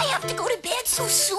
have to go to bed so soon?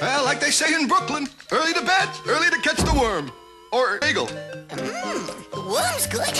Well, like they say in Brooklyn, early to bed, early to catch the worm. Or bagel. Mm, the worm's good.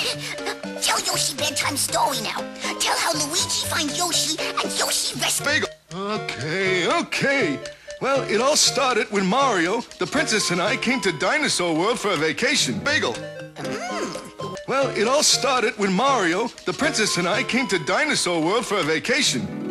Tell Yoshi bedtime story now. Tell how Luigi finds Yoshi and Yoshi rescues. Bagel. Okay, okay. Well, it all started when Mario, the princess, and I came to Dinosaur World for a vacation. Bagel. Mm. Well, it all started when Mario, the princess, and I came to Dinosaur World for a vacation.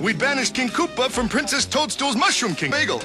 We banished King Koopa from Princess Toadstool's Mushroom King. Bagel.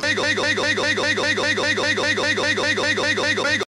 Bagel, bagel, bagel, bagel, bagel, bagel, bagel, bagel, bagel, bagel, bagel, bagel, bagel, bagel.